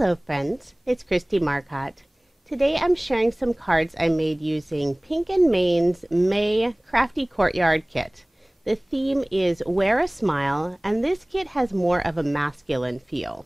Hello friends, it's Kristie Marcotte. Today I'm sharing some cards I made using Pink and Main's May Crafty Courtyard kit. The theme is Wear a Smile and this kit has more of a masculine feel.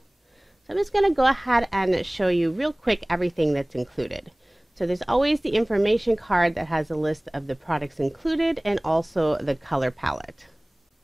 So I'm just going to go ahead and show you real quick everything that's included. So there's always the information card that has a list of the products included and also the color palette.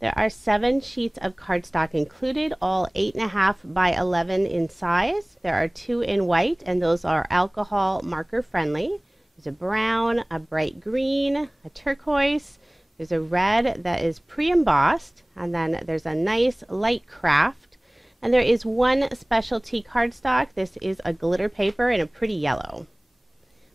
There are seven sheets of cardstock included, all 8.5 by 11 in size. There are two in white, and those are alcohol marker friendly. There's a brown, a bright green, a turquoise. There's a red that is pre embossed, and then there's a nice light craft. And there is one specialty cardstock. This is a glitter paper in a pretty yellow.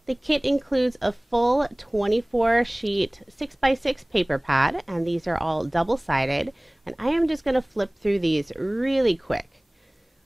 The kit includes a full 24 sheet 6x6 paper pad, and these are all double sided. And I am just going to flip through these really quick.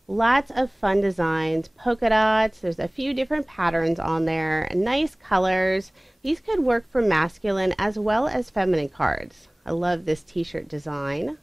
Lots of fun designs, polka dots, there's a few different patterns on there, nice colors. These could work for masculine as well as feminine cards. I love this t shirt design.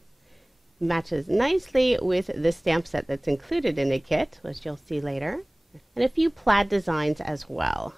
Matches nicely with the stamp set that's included in the kit, which you'll see later, and a few plaid designs as well.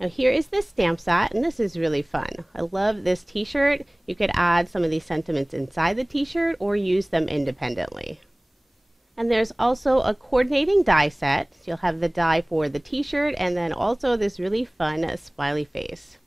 Now here is this stamp set, and this is really fun. I love this t-shirt. You could add some of these sentiments inside the t-shirt or use them independently. And there's also a coordinating die set. So you'll have the die for the t-shirt and then also this really fun smiley face.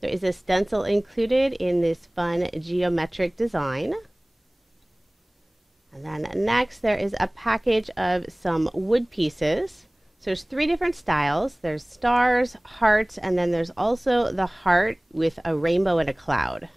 There is a stencil included in this fun geometric design. And then next there is a package of some wood pieces. So there's three different styles. There's stars, hearts, and then there's also the heart with a rainbow and a cloud.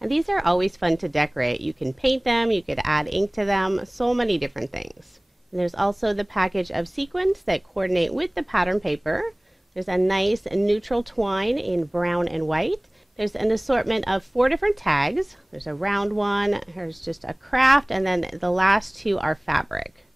And these are always fun to decorate. You can paint them, you could add ink to them, so many different things. And there's also the package of sequins that coordinate with the pattern paper. There's a nice neutral twine in brown and white. There's an assortment of four different tags. There's a round one, there's just a craft, and then the last two are fabric.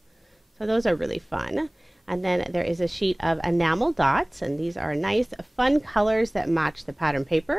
So those are really fun. And then there is a sheet of enamel dots, and these are nice, fun colors that match the pattern paper.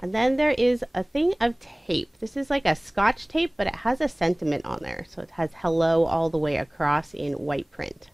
And then there is a thing of tape. This is like a scotch tape, but it has a sentiment on there. So it has hello all the way across in white print.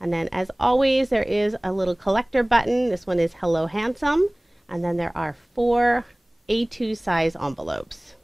And then as always, there is a little collector button. This one is hello handsome. And then there are four A2 size envelopes.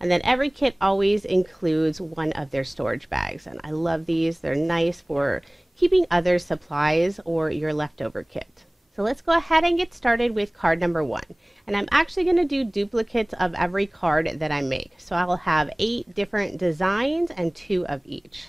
And then every kit always includes one of their storage bags. And I love these. They're nice for keeping other supplies or your leftover kit. So let's go ahead and get started with card number one. And I'm actually going to do duplicates of every card that I make. So I'll have eight different designs and two of each.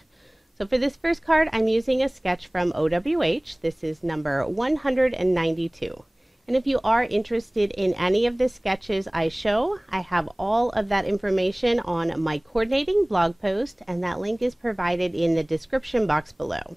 So for this first card, I'm using a sketch from OWH. This is number 192. And if you are interested in any of the sketches I show, I have all of that information on my coordinating blog post, and that link is provided in the description box below.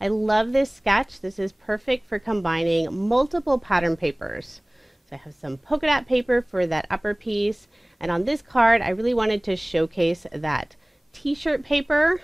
I love this sketch. This is perfect for combining multiple pattern papers. So I have some polka dot paper for that upper piece, and on this card, I really wanted to showcase that t-shirt paper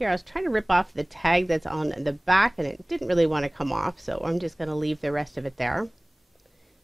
here I was trying to rip off the tag that's on the back and it didn't really want to come off so I'm just going to leave the rest of it there.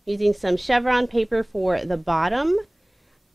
Using some chevron paper for the bottom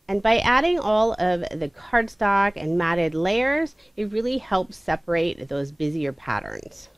and by adding all of the cardstock and matted layers it really helps separate those busier patterns.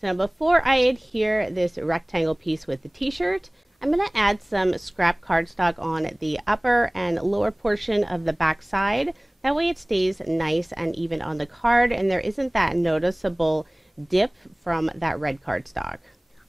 So now before I adhere this rectangle piece with the t-shirt I'm going to add some scrap cardstock on the upper and lower portion of the back side that way it stays nice and even on the card and there isn't that noticeable dip from that red cardstock.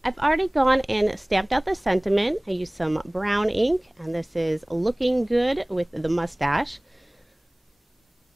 I've already gone and stamped out the sentiment. I used some brown ink and this is looking good with the mustache.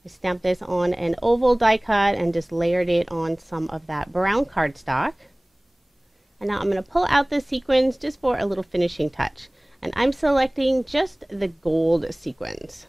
I stamped this on an oval die cut and just layered it on some of that brown cardstock. And now I'm going to pull out the sequins just for a little finishing touch. And I'm selecting just the gold sequins.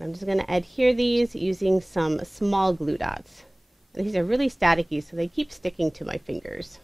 I'm just going to adhere these using some small glue dots. These are really staticky, so they keep sticking to my fingers.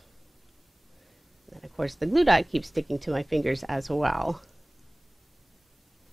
And of course, the glue dot keeps sticking to my fingers as well.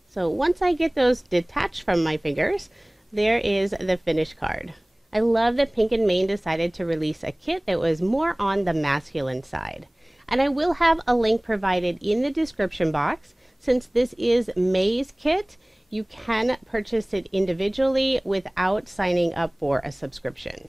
So once I get those detached from my fingers, there is the finished card. I love that Pink and Main decided to release a kit that was more on the masculine side. And I will have a link provided in the description box. Since this is May's kit, you can purchase it individually without signing up for a subscription.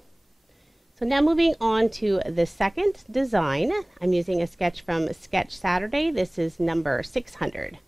So now moving on to the second design, I'm using a sketch from Sketch Saturday. This is number 600.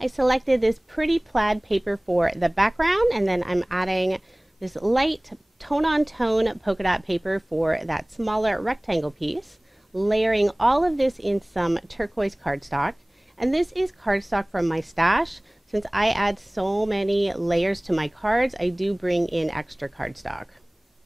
I selected this pretty plaid paper for the background and then I'm adding this light tone on tone polka dot paper for that smaller rectangle piece, layering all of this in some turquoise cardstock. And this is cardstock from my stash. Since I add so many layers to my cards, I do bring in extra cardstock.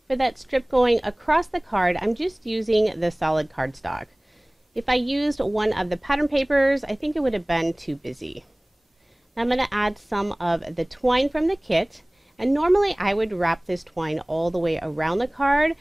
For that strip going across the card, I'm just using the solid cardstock. If I used one of the pattern papers, I think it would have been too busy. I'm going to add some of the twine from the kit. And normally I would wrap this twine all the way around the card,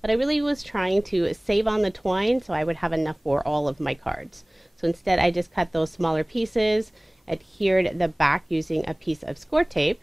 but I really was trying to save on the twine so I would have enough for all of my cards. So instead I just cut those smaller pieces, adhered the back using a piece of score tape,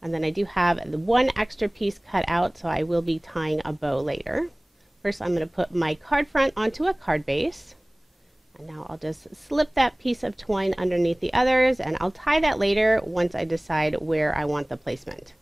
and then I do have one extra piece cut out, so I will be tying a bow later. First, I'm going to put my card front onto a card base. And now I'll just slip that piece of twine underneath the others, and I'll tie that later once I decide where I want the placement.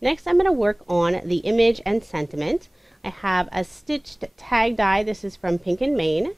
Next, I'm going to work on the image and sentiment. I have a stitched tag die. This is from Pink and Main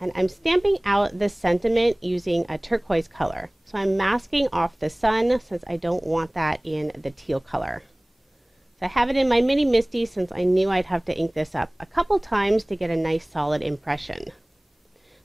and I'm stamping out the sentiment using a turquoise color. So I'm masking off the sun since I don't want that in the teal color. So I have it in my mini MISTI since I knew I'd have to ink this up a couple times to get a nice solid impression.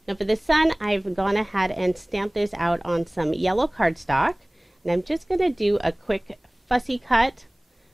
Now for the sun, I've gone ahead and stamped this out on some yellow cardstock. And I'm just going to do a quick fussy cut.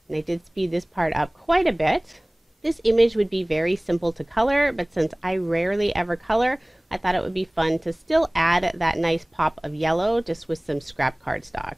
And I did speed this part up quite a bit. This image would be very simple to color, but since I rarely ever color, I thought it would be fun to still add that nice pop of yellow just with some scrap cardstock.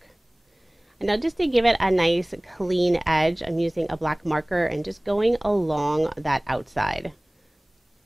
And now just to give it a nice clean edge, I'm using a black marker and just going along that outside.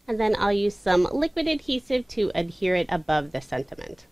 And then I'll use some liquid adhesive to adhere it above the sentiment.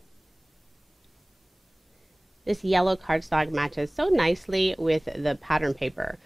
This yellow cardstock matches so nicely with the pattern paper.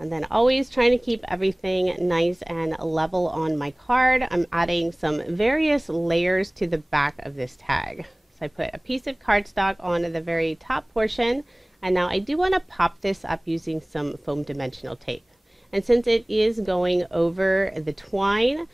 And then always trying to keep everything nice and level on my card. I'm adding some various layers to the back of this tag. So I put a piece of cardstock on the very top portion. And now I do want to pop this up using some foam dimensional tape. And since it is going over the twine,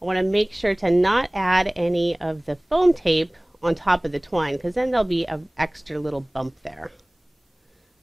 I want to make sure to not add any of the foam tape on top of the twine because then there'll be an extra little bump there.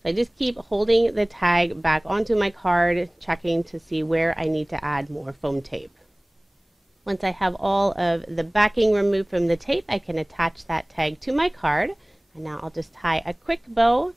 So I just keep holding the tag back onto my card, checking to see where I need to add more foam tape. Once I have all of the backing removed from the tape, I can attach that tag to my card. And now I'll just tie a quick bow,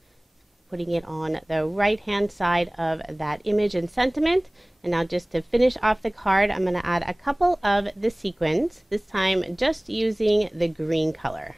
putting it on the right hand side of that image and sentiment. And now just to finish off the card, I'm going to add a couple of the sequins, this time just using the green color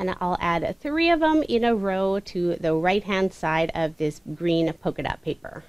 and I'll add three of them in a row to the right hand side of this green polka dot paper.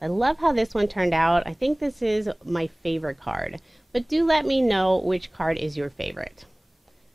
I love how this one turned out. I think this is my favorite card, but do let me know which card is your favorite.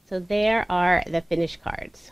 So there are the finished cards.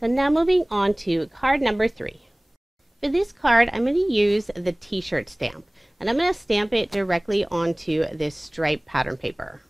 So now moving on to card number three. For this card, I'm going to use the t-shirt stamp, and I'm going to stamp it directly onto this stripe pattern paper.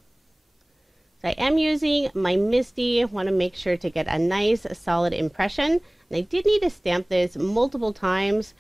I am using my MISTI. want to make sure to get a nice solid impression. And I did need to stamp this multiple times.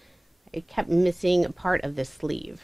I kept missing part of the sleeve.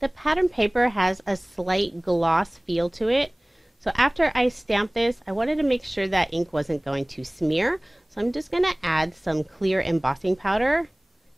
The pattern paper has a slight gloss feel to it. So after I stamped this, I wanted to make sure that ink wasn't going to smear. So I'm just going to add some clear embossing powder.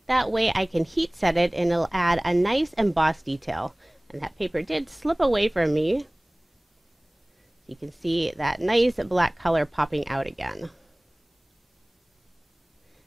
That way I can heat set it and it'll add a nice embossed detail. And that paper did slip away from me, you can see that nice black color popping out again.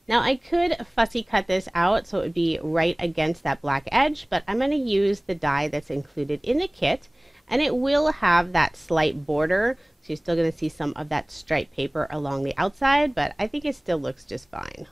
Now I could fussy cut this out so it would be right against that black edge, but I'm going to use the die that's included in the kit and it will have that slight border. So you're still going to see some of that striped paper along the outside, but I think it still looks just fine.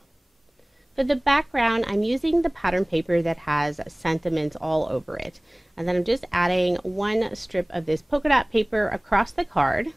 For the background, I'm using the pattern paper that has sentiments all over it. And then I'm just adding one strip of this polka dot paper across the card.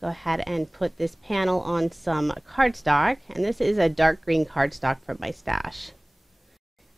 Go ahead and put this panel on some cardstock. And this is a dark green cardstock from my stash.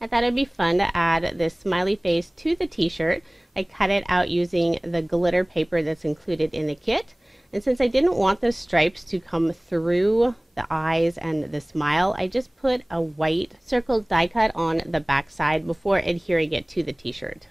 I thought it'd be fun to add this smiley face to the t-shirt. I cut it out using the glitter paper that's included in the kit. And since I didn't want the stripes to come through the eyes and the smile, I just put a white circled die cut on the back side before adhering it to the t-shirt.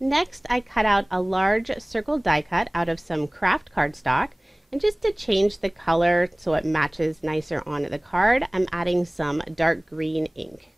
Next, I cut out a large circle die cut out of some craft cardstock. And just to change the color so it matches nicer on the card, I'm adding some dark green ink.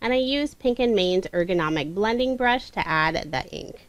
And I use Pink and Main's ergonomic blending brush to add the ink.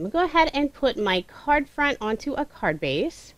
I'm going to go ahead and put my card front onto a card base.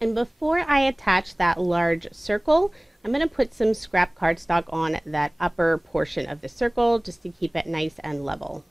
And before I attach that large circle, I'm going to put some scrap cardstock on that upper portion of the circle just to keep it nice and level.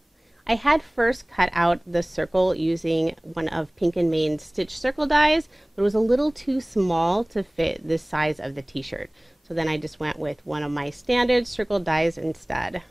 I had first cut out the circle using one of Pink and Main's stitch circle dies, but it was a little too small to fit the size of the t-shirt. So then I just went with one of my standard circle dies instead.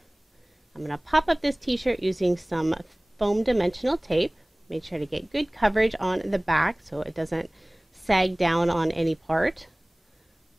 I'm going to pop up this t-shirt using some foam dimensional tape. Make sure to get good coverage on the back so it doesn't sag down on any part.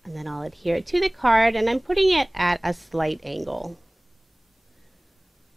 And then I'll adhere it to the card and I'm putting it at a slight angle.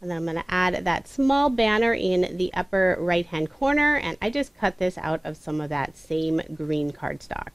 And then I'm going to add that small banner in the upper right hand corner and I just cut this out of some of that same green cardstock.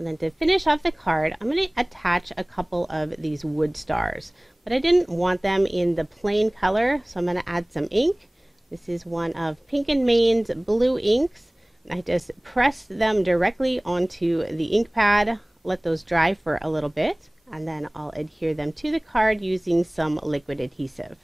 And then to finish off the card, I'm going to attach a couple of these wood stars. But I didn't want them in the plain color, so I'm going to add some ink. This is one of Pink and Main's blue inks. I just press them directly onto the ink pad, let those dry for a little bit, and then I'll adhere them to the card using some liquid adhesive.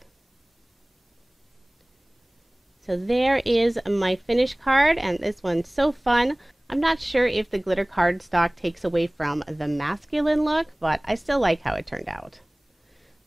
So there is my finished card, and this one's so fun. I'm not sure if the glitter cardstock takes away from the masculine look, but I still like how it turned out.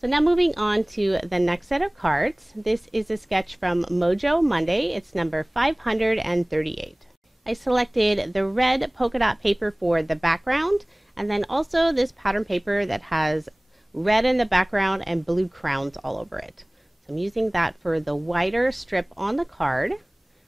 So now moving on to the next set of cards. This is a sketch from Mojo Monday. It's number 538. I selected the red polka dot paper for the background and then also this pattern paper that has red in the background and blue crowns all over it. So I'm using that for the wider strip on the card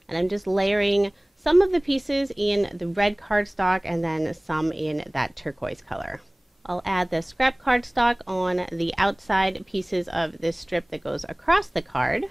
and I'm just layering some of the pieces in the red cardstock and then some in that turquoise color. I'll add the scrap cardstock on the outside pieces of this strip that goes across the card. I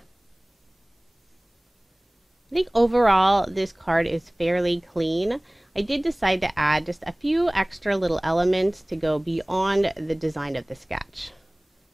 think overall this card is fairly clean. I did decide to add just a few extra little elements to go beyond the design of the sketch.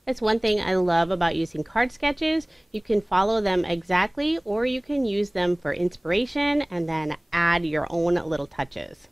That's one thing I love about using card sketches. You can follow them exactly or you can use them for inspiration and then add your own little touches.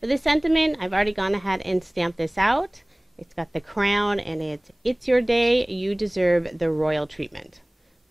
For the sentiment, I've already gone ahead and stamped this out. It's got the crown and it's, it's your day, you deserve the royal treatment.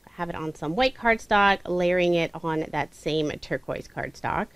I have it on some white cardstock, layering it on that same turquoise cardstock.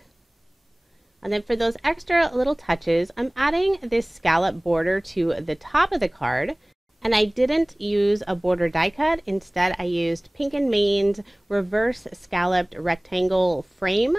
And then for those extra little touches, I'm adding this scallop border to the top of the card and I didn't use a border die cut. Instead, I used Pink and Main's reverse scalloped rectangle frame.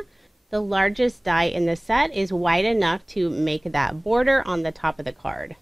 The largest die in the set is wide enough to make that border on the top of the card.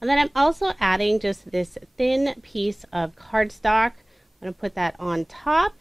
And then I'm also adding just this thin piece of cardstock. I'm going to put that on top.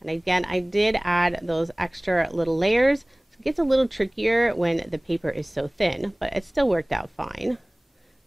And again, I did add those extra little layers. So it gets a little trickier when the paper is so thin, but it still worked out fine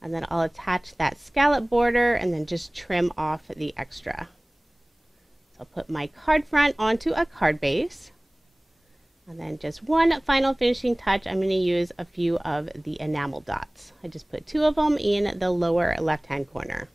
and then I'll attach that scallop border and then just trim off the extra. So I'll put my card front onto a card base. And then just one final finishing touch, I'm going to use a few of the enamel dots. I just put two of them in the lower left hand corner.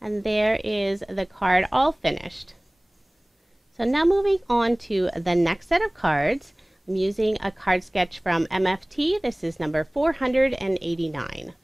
And there is the card all finished. So now moving on to the next set of cards. I'm using a card sketch from MFT. This is number 489.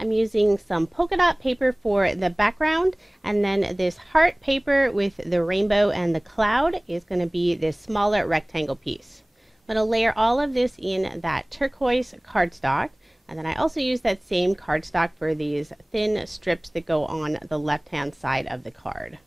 I'm using some polka dot paper for the background and then this heart paper with the rainbow and the cloud is going to be this smaller rectangle piece. I'm going to layer all of this in that turquoise cardstock and then I also use that same cardstock for these thin strips that go on the left hand side of the card.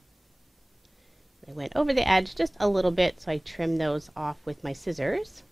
I went over the edge just a little bit so I trimmed those off with my scissors.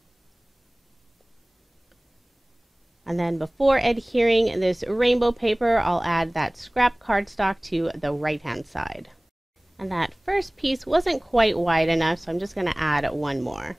And then before adhering this rainbow paper, I'll add that scrap cardstock to the right hand side. And that first piece wasn't quite wide enough, so I'm just going to add one more.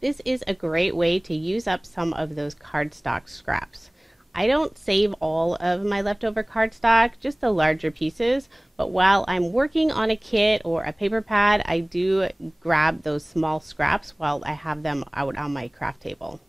This is a great way to use up some of those cardstock scraps. I don't save all of my leftover cardstock, just the larger pieces. But while I'm working on a kit or a paper pad, I do grab those small scraps while I have them out on my craft table.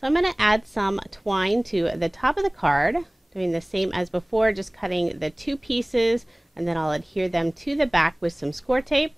So I'm going to add some twine to the top of the card, doing the same as before, just cutting the two pieces and then I'll adhere them to the back with some score tape.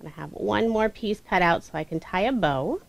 I'm going to have one more piece cut out so I can tie a bow.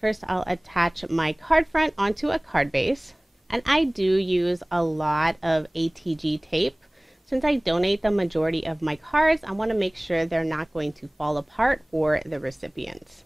First, I'll attach my card front onto a card base. And I do use a lot of ATG tape. Since I donate the majority of my cards, I want to make sure they're not going to fall apart for the recipients.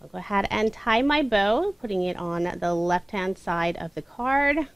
I'll go ahead and tie my bow, putting it on the left-hand side of the card.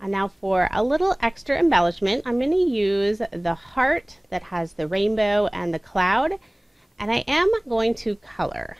And now for a little extra embellishment, I'm going to use the heart that has the rainbow and the cloud. And I am going to color.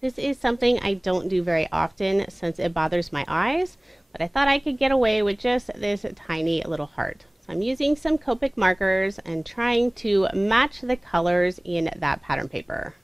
This is something I don't do very often since it bothers my eyes, but I thought I could get away with just this tiny little heart. So I'm using some Copic markers and trying to match the colors in that pattern paper.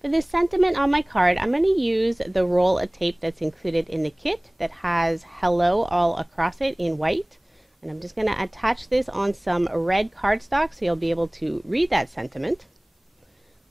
For this sentiment on my card, I'm going to use the roll of tape that's included in the kit that has hello all across it in white. And I'm just going to attach this on some red cardstock so you'll be able to read that sentiment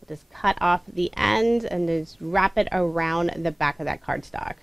just cut off the ends and just wrap it around the back of that cardstock.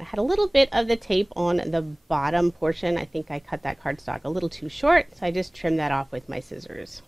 I had a little bit of the tape on the bottom portion. I think I cut that cardstock a little too short, so I just trimmed that off with my scissors.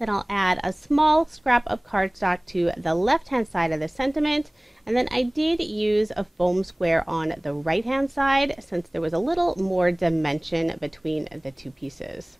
Then I'll add a small scrap of cardstock to the left-hand side of the sentiment, and then I did use a foam square on the right-hand side since there was a little more dimension between the two pieces.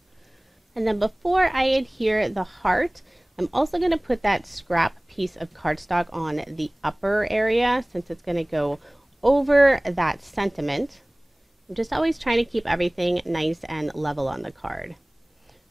And then before I adhere the heart, I'm also going to put that scrap piece of cardstock on the upper area since it's going to go over that sentiment. I'm just always trying to keep everything nice and level on the card.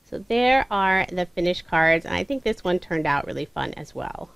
So there are the finished cards, and I think this one turned out really fun as well.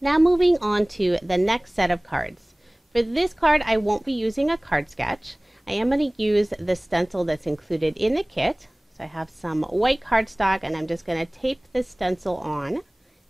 Now moving on to the next set of cards. For this card, I won't be using a card sketch. I am going to use the stencil that's included in the kit. So I have some white cardstock and I'm just going to tape the stencil on.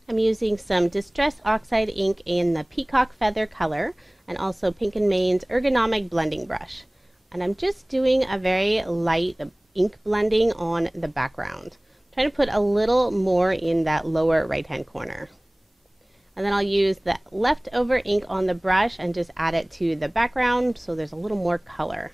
I'm using some Distress Oxide ink in the Peacock Feather color and also Pink and Main's Ergonomic Blending Brush. And I'm just doing a very light ink blending on the background. I'm trying to put a little more in that lower right hand corner. And then I'll use the leftover ink on the brush and just add it to the background so there's a little more color.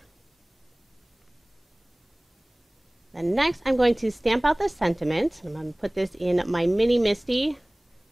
Then next I'm going to stamp out the sentiment. I'm going to put this in my mini MISTI.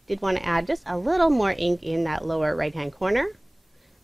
Did want to add just a little more ink in that lower right hand corner.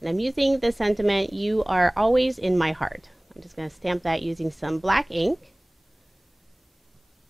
And I'm using the sentiment, you are always in my heart. I'm just going to stamp that using some black ink.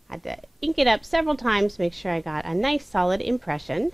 I Had to ink it up several times to make sure I got a nice solid impression.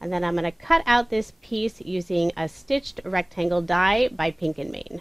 And then I'm going to cut out this piece using a stitched rectangle die by Pink and Main.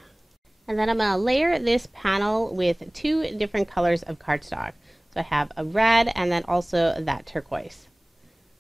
And then I'm going to layer this panel with two different colors of cardstock. So I have a red and then also that turquoise.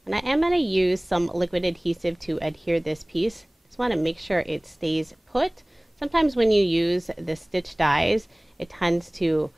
And I am going to use some liquid adhesive to adhere this piece. Just want to make sure it stays put. Sometimes when you use the stitch dies, it tends to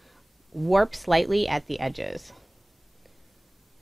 warp slightly at the edges.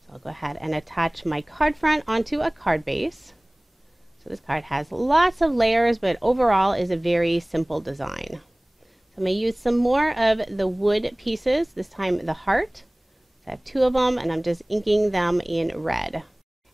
So I'll go ahead and attach my card front onto a card base. So this card has lots of layers, but overall is a very simple design. So I'm going to use some more of the wood pieces, this time the heart. So I have two of them and I'm just inking them in red.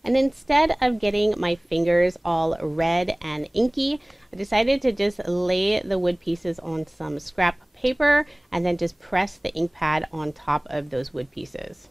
And instead of getting my fingers all red and inky, I decided to just lay the wood pieces on some scrap paper and then just press the ink pad on top of those wood pieces.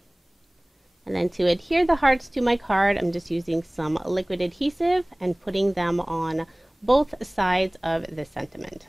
And then to adhere the hearts to my card, I'm just using some liquid adhesive and putting them on both sides of the sentiment.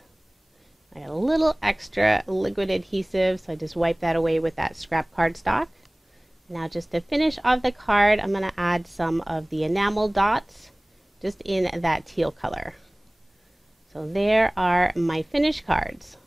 I got a little extra liquid adhesive, so I just wipe that away with that scrap cardstock. Now just to finish off the card, I'm going to add some of the enamel dots just in that teal color. So there are my finished cards.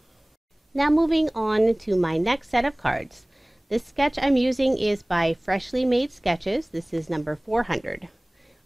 Now moving on to my next set of cards. This sketch I'm using is by Freshly Made Sketches. This is number 400.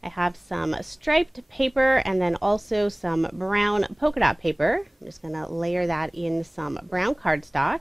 I have some striped paper and then also some brown polka dot paper. I'm just going to layer that in some brown cardstock.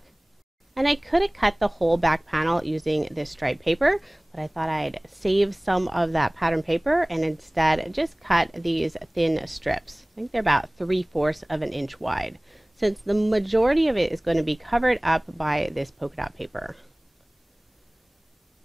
And I could have cut the whole back panel using this striped paper, but I thought I'd save some of that pattern paper and instead just cut these thin strips. I think they're about 3 fourths of an inch wide, since the majority of it is going to be covered up by this polka dot paper.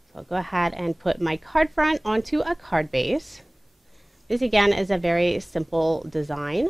So I'll go ahead and put my card front onto a card base. This again is a very simple design.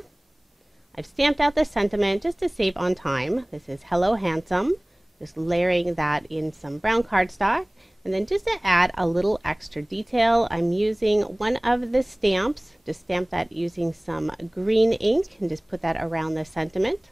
I've stamped out the sentiment just to save on time. This is Hello Handsome. Just layering that in some brown cardstock. And then just to add a little extra detail, I'm using one of the stamps, just stamp that using some green ink and just put that around the sentiment.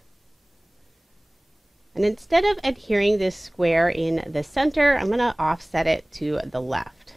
And instead of adhering this square in the center, I'm going to offset it to the left.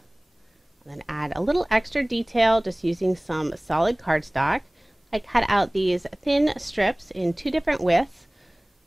And then add a little extra detail just using some solid cardstock. I cut out these thin strips in two different widths.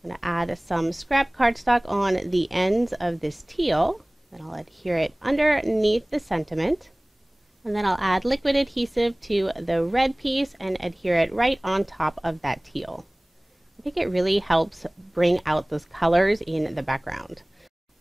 I'm going to add some scrap cardstock on the ends of this teal. Then I'll adhere it underneath the sentiment. And then I'll add liquid adhesive to the red piece and adhere it right on top of that teal. I think it really helps bring out those colors in the background.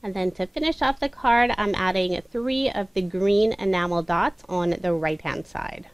And then to finish off the card, I'm adding three of the green enamel dots on the right hand side.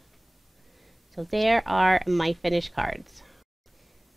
So there are my finished cards.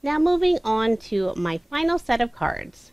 Now moving on to my final set of cards.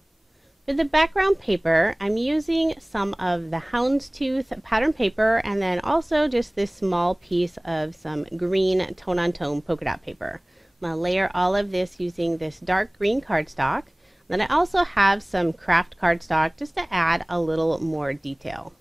For the background paper, I'm using some of the houndstooth pattern paper and then also just this small piece of some green tone-on-tone polka dot paper. I'm going to layer all of this using this dark green cardstock. Then I also have some craft cardstock just to add a little more detail.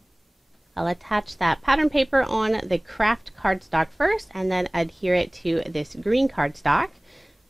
I'll attach that pattern paper on the craft cardstock first and then adhere it to this green cardstock.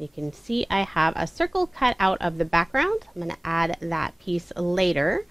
You can see I have a circle cut out of the background. I'm going to add that piece later.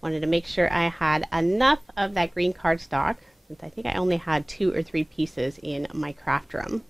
Wanted to make sure I had enough of that green cardstock since I think I only had two or three pieces in my craft room.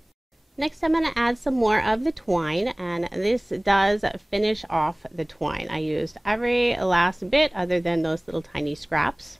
Next I'm going to add some more of the twine and this does finish off the twine. I used every last bit other than those little tiny scraps.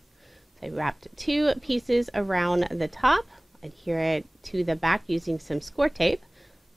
So I wrapped two pieces around the top, adhere it to the back using some score tape.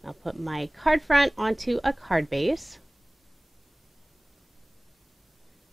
I'll put my card front onto a card base.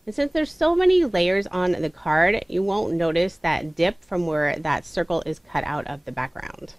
And since there's so many layers on the card, you won't notice that dip from where that circle is cut out of the background.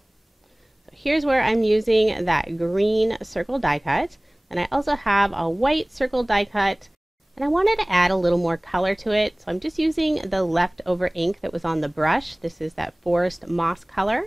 So here's where I'm using that green circle die cut. And I also have a white circle die cut. And I wanted to add a little more color to it. So I'm just using the leftover ink that was on the brush. This is that forest moss color.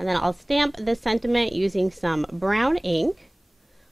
And then I'll stamp the sentiment using some brown ink,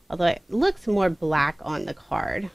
although it looks more black on the card.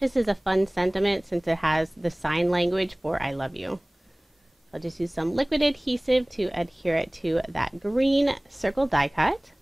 This is a fun sentiment since it has the sign language for I love you. I'll just use some liquid adhesive to adhere it to that green circle die cut.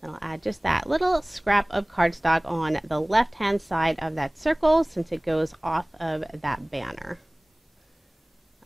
Then I'll add just that little scrap of cardstock on the left hand side of that circle since it goes off of that banner.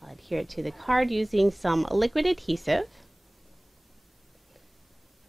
I'll adhere it to the card using some liquid adhesive.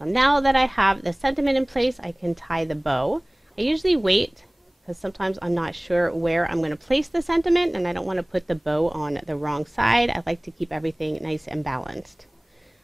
Now that I have the sentiment in place, I can tie the bow. I usually wait because sometimes I'm not sure where I'm going to place the sentiment and I don't want to put the bow on the wrong side. I like to keep everything nice and balanced.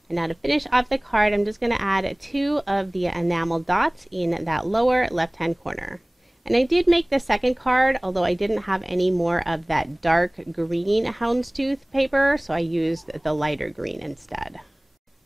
And now to finish off the card, I'm just going to add two of the enamel dots in that lower left-hand corner. And I did make the second card, although I didn't have any more of that dark green houndstooth paper, so I used the lighter green instead.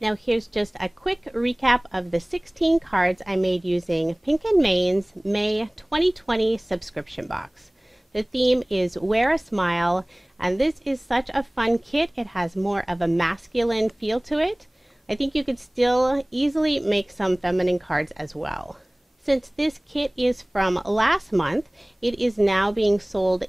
Now here's just a quick recap of the 16 cards I made using Pink and Main's May 2020 subscription box. The theme is Wear a Smile, and this is such a fun kit. It has more of a masculine feel to it. I think you could still easily make some feminine cards as well. Since this kit is from last month, it is now being sold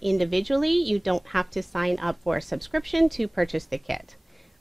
individually. You don't have to sign up for a subscription to purchase the kit.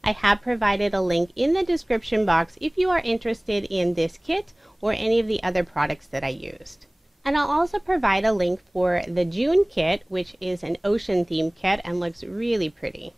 I have provided a link in the description box if you are interested in this kit or any of the other products that I used. And I'll also provide a link for the June kit, which is an ocean theme kit and looks really pretty.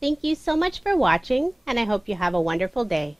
Thank you so much for watching, and I hope you have a wonderful day.